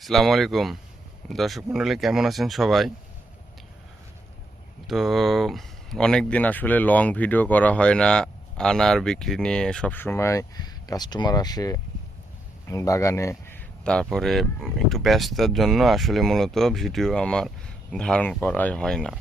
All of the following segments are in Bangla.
আসসালামু আলাইকুম। দর্শক মণ্ডলী কেমন আছেন সবাই? তো অনেক দিন আসলে লং ভিডিও করা হয় না। আনার বিক্রি নিয়ে সবসময় কাস্টমার আসে বাগানে। তারপরে একটু ব্যস্ততার জন্য আসলে মূলত ভিডিও আমার ধারণ করাই হয় না।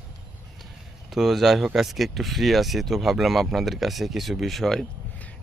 তো যাই হোক, আজকে একটু ফ্রি আছি, তো ভাবলাম আপনাদের কাছে কিছু বিষয়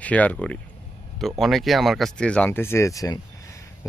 শেয়ার করি। তো অনেকে আমার কাছ থেকে জানতে চেয়েছেন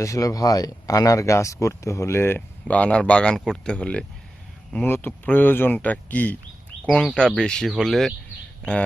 আসলে ভাই, আনার গাছ করতে হলে বা আনার বাগান করতে হলে মূলত প্রয়োজনটা কি? কোনটা বেশি হলে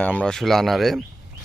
আমরা আসলে আনারে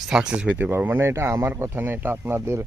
সাকসেস হইতে পারব? মানে এটা আমার কথা না, এটা আপনাদের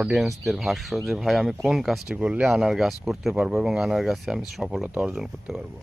অডিয়েন্সদের ভাষ্য যে ভাই, আমি কোন কাজটি করলে আনার গাছ করতে পারব এবং আনার গাছে আমি সফলতা অর্জন করতে পারব?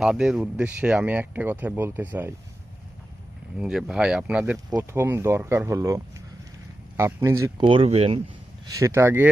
তাদের উদ্দেশ্যে আমি একটা কথা বলতে চাই, যে ভাই, আপনাদের প্রথম দরকার হলো আপনি যে করবেন সেটা আগে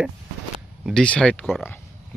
ডিসাইড করা।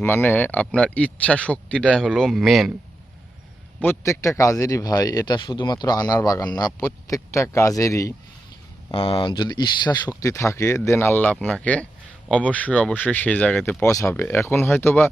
মানে আপনার ইচ্ছা শক্তিটাই হলো মেন প্রত্যেকটা কাজেরই ভাই, এটা শুধুমাত্র আনার বাগান না, প্রত্যেকটা কাজেরই যদি ইচ্ছা শক্তি থাকে দেন আল্লাহ আপনাকে অবশ্যই অবশ্যই সেই জায়গাতে পৌঁছাবে। এখন হয়তো বা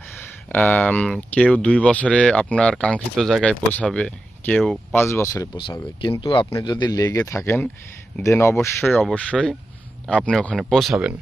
কেউ দুই বছরে আপনার কাঙ্ক্ষিত জায়গায় পৌঁছাবে, কেউ পাঁচ বছরে পৌঁছাবে। কিন্তু আপনি যদি লেগে থাকেন দেন অবশ্যই অবশ্যই আপনি ওখানে পৌঁছাবেন।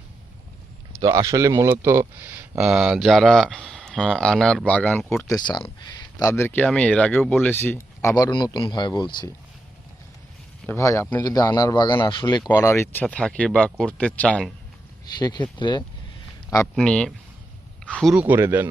তো আসলে মূলত যারা আনার বাগান করতে চান, তাদেরকে আমি এর আগেও বলেছি, আবারও নতুনভাবে বলছি ভাই, আপনি যদি আনার বাগান আসলে করার ইচ্ছা থাকে বা করতে চান, সেক্ষেত্রে আপনি শুরু করে দেন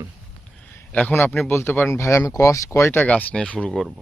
এখন আপনি বলতে পারেন, ভাই, আমি কস, কয়টা গাছ নিয়ে শুরু করব।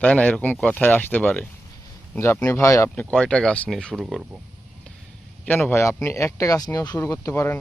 তাই না এরকম কথায় আসতে পারে যে আপনি, ভাই, আপনি কয়টা গাছ নিয়ে শুরু করব। কেন ভাই? আপনি একটা গাছ নিয়েও শুরু করতে পারেন।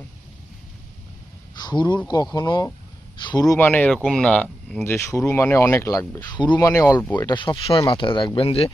শুরুর কখনো, শুরু মানে এরকম না যে শুরু মানে অনেক লাগবে। শুরু মানে অল্প। এটা সবসময় মাথায় রাখবেন যে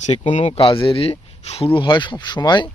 যে কোনো কাজেরই শুরু হয় সবসময়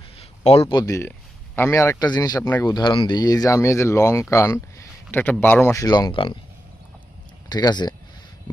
অল্প দিয়ে। আমি আর একটা জিনিস আপনাকে উদাহরণ দিই। এই যে আমি এই যে লঙ্কান এটা একটা বারো মাসি লঙ্কান ঠিক আছে?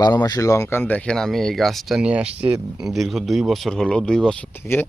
বারো মাসি লঙ্কান। দেখেন, আমি এই গাছটা নিয়ে আসছি দীর্ঘ দুই বছর হলো। দুই বছর থেকে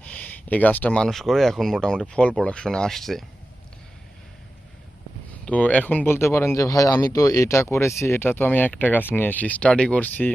এই গাছটা মানুষ করে এখন মোটামুটি ফল প্রোডাকশনে আসছে। তো এখন বলতে পারেন যে, ভাই, আমি তো এটা করেছি, এটা তো আমি একটা গাছ নিয়ে এসেছি স্টাডি করছি।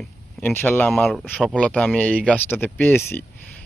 ইনশাল্লাহ আমার সফলতা আমি এই গাছটাতে পেয়েছি।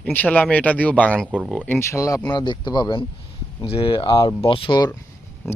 ইনশাল্লাহ আমি এটা দিয়েও বাগান করব। ইনশাল্লাহ আপনারা দেখতে পাবেন যে, আর বছর,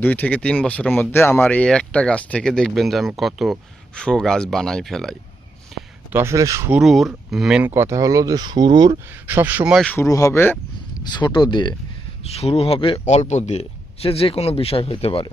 দুই থেকে তিন বছরের মধ্যে আমার এই একটা গাছ থেকে দেখবেন যে, আমি কত শো গাছ বানাই ফেলাই। তো আসলে শুরুর মেন কথা হলো যে শুরুর সবসময় শুরু হবে ছোট দিয়ে, শুরু হবে অল্প দিয়ে, সে যে কোনো বিষয় হইতে পারে।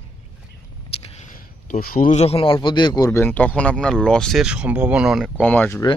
তো শুরু যখন অল্প দিয়ে করবেন, তখন আপনার লসের সম্ভাবনা অনেক কম আসবে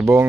এবং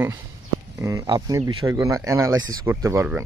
আপনি বিষয়গুলো অ্যানালাইসিস করতে পারবেন।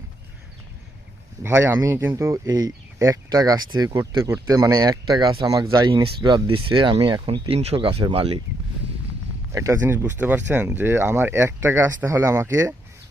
ভাই, আমি কিন্তু এই একটা গাছ থেকে করতে করতে মানে একটা গাছ আমাকে যাই ইন্সপায়ার দিচ্ছে আমি এখন তিনশো গাছের মালিক। একটা জিনিস বুঝতে পারছেন? যে আমার একটা গাছ তাহলে আমাকে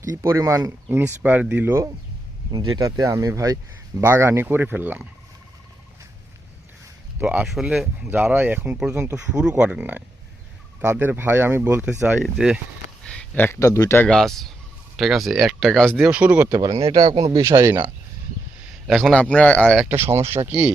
কি পরিমাণ ইন্সপায়ার দিল যেটাতে আমি ভাই বাগানই করে ফেললাম? তো আসলে যারা এখন পর্যন্ত শুরু করেন নাই, তাদের ভাই আমি বলতে চাই যে একটা, দুইটা গাছ, ঠিক আছে? একটা গাছ দিয়েও শুরু করতে পারেন, এটা কোনো বিষয়ই না। এখন আপনার একটা সমস্যা কি?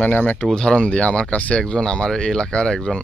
মানে আমি একটা উদাহরণ দিই। আমার কাছে একজন, আমার এলাকার একজন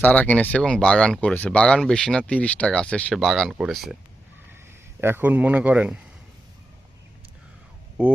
চারা কিনেছে এবং বাগান করেছে। বাগান বেশি না তিরিশটা গাছের সে বাগান করেছে। এখন মনে করেন, ও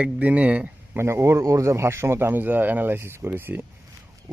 একদিনে মানে ওর ওর যা ভাষ্য মতো আমি যা অ্যানালাইসিস করেছি,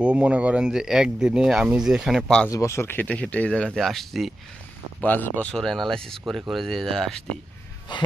ও মনে করেন যে একদিনে আমি যে এখানে পাঁচ বছর খেটে খেটে এই জায়গাতে আসছি, পাঁচ বছর অ্যানালাইসিস করে করে যে জায়গায় আসতি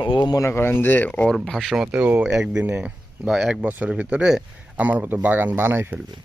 ও মনে করেন যে ওর ভাষ্য মতে ও একদিনে বা এক বছরের ভিতরে আমার মতো বাগান বানাই ফেলবে।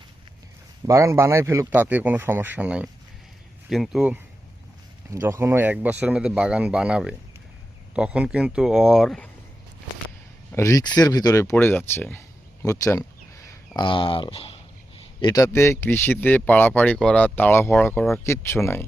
বাগান বানাই ফেলুক, তাতে কোনো সমস্যা নাই। কিন্তু যখন ও এক বছরের মধ্যে বাগান বানাবে, তখন কিন্তু ওর রিক্সের ভিতরে পড়ে যাচ্ছে, বুঝছেন? আর এটাতে কৃষিতে পাড়াপাড়ি করা, তাড়াহড়া করার কিচ্ছু নাই।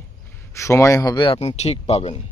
সময় হবে, আপনি ঠিক পাবেন।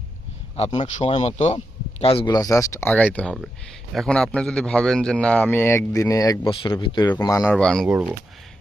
আপনাকে সময় মতো কাজগুলো জাস্ট আগাইতে হবে। এখন আপনি যদি ভাবেন যে, না, আমি একদিনে এক বছরের ভিতরে এরকম আনার বান করব,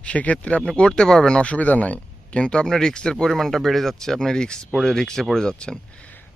সেক্ষেত্রে আপনি করতে পারবেন, অসুবিধা নাই। কিন্তু আপনার রিক্সের পরিমাণটা বেড়ে যাচ্ছে, আপনি রিক্স পড়ে রিক্সে পড়ে যাচ্ছেন।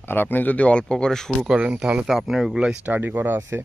আর আপনি যদি অল্প করে শুরু করেন, তাহলে তো আপনার ওইগুলো স্টাডি করা আছে।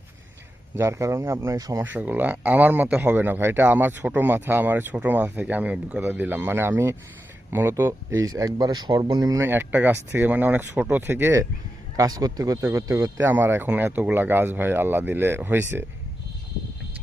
যার কারণে আপনার এই সমস্যাগুলো আমার মতে হবে না ভাই। এটা আমার ছোট মাথা, আমার ছোট মাথা থেকে আমি অভিজ্ঞতা দিলাম। মানে আমি মূলত এই একবারে সর্বনিম্ন একটা গাছ থেকে মানে অনেক ছোট থেকে কাজ করতে করতে করতে করতে আমার এখন এতগুলা গাছ ভাই আল্লাহ দিলে হয়েছে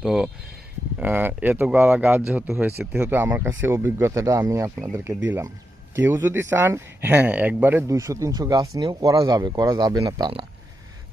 তো এতগুলা গাছ যেহেতু হয়েছে যেহেতু আমার কাছে অভিজ্ঞতাটা আমি আপনাদেরকে দিলাম। কেউ যদি চান হ্যাঁ একবারে দুইশো, তিনশো গাছ নিয়েও করা যাবে করা যাবে না তা না।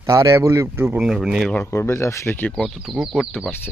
তার অ্যাবিলিটির উপর নির্ভর করবে যে আসলে কি কতটুকু করতে পারছে।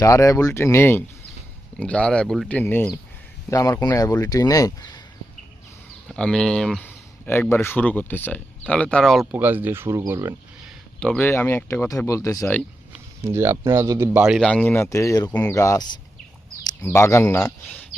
যার অ্যাবিলিটি নেই, যার অ্যাবিলিটি নেই, যে আমার কোনো অ্যাবিলিটি নেই, আমি একবারে শুরু করতে চাই। তাহলে তারা অল্প কাজ দিয়ে শুরু করবেন। তবে আমি একটা কথাই বলতে চাই যে, আপনারা যদি বাড়ির আঙিনাতে এরকম গাছ, বাগান না,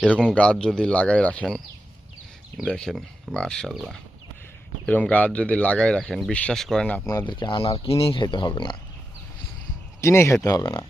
এরকম গাছ যদি লাগাই রাখেন, দেখেন মার্শাল্লাহ এরকম গাছ যদি লাগাই রাখেন, বিশ্বাস করেন আপনাদেরকে আনার কিনেই খাইতে হবে না। কিনেই খাইতে হবে না।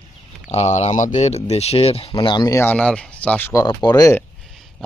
আর আমাদের দেশের মানে আমি আনার চাষ করার পরে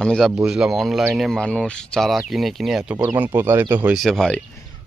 আমি যা বুঝলাম অনলাইনে মানুষ চারা কিনে কিনে এত পরিমাণ প্রতারিত হয়েছে ভাই।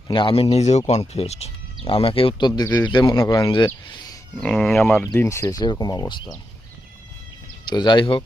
মানে আমি নিজেও কনফিউজড আমাকে উত্তর দিতে দিতে মনে করেন যে আমার দিন শেষ, এরকম অবস্থা। তো যাই হোক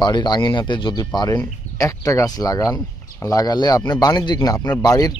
বাড়ির আঙিনাতে যদি পারেন, একটা গাছ লাগান। লাগালে আপনি বাণিজ্যিক না, আপনার বাড়ির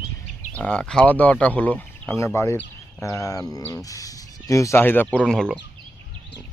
খাওয়া দাওয়াটা হলো, আপনার বাড়ির কিছু চাহিদা পূরণ হলো।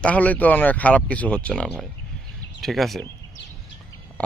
তাহলে তো অনেক খারাপ কিছু হচ্ছে না ভাই। ঠিক আছে?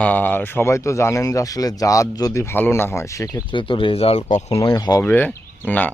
আর সবাই তো জানেন যে আসলে জাত যদি ভালো না হয়, সেক্ষেত্রে তো রেজাল্ট কখনোই হবে না।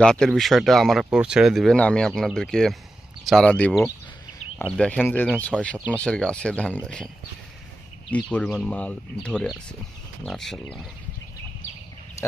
জাতের বিষয়টা আমার উপর ছেড়ে দিবেন, আমি আপনাদেরকে চারা দিব। আর দেখেন যে ছয় সাত মাসের গাছে ধান দেখেন, কি পরিমাণ মাল ধরে আছে মার্শাল্লাহ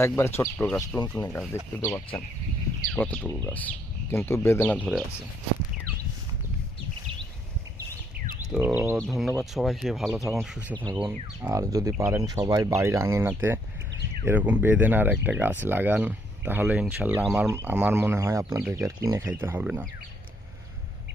একবার ছোট্ট গাছ, টুনটুনে গাছ, দেখতে তো পাচ্ছেন কতটুকু গাছ, কিন্তু বেদনা ধরে আছে। তো ধন্যবাদ সবাইকে, ভালো থাকুন, সুস্থ থাকুন। আর যদি পারেন সবাই বাড়ির আঙিনাতে এরকম বেদেনার একটা গাছ লাগান, তাহলে ইনশাল্লাহ আমার আমার মনে হয় আপনাদেরকে আর কিনে খাইতে হবে না।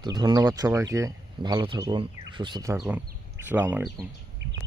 তো ধন্যবাদ সবাইকে, ভালো থাকুন, সুস্থ থাকুন। আসসালামু আলাইকুম।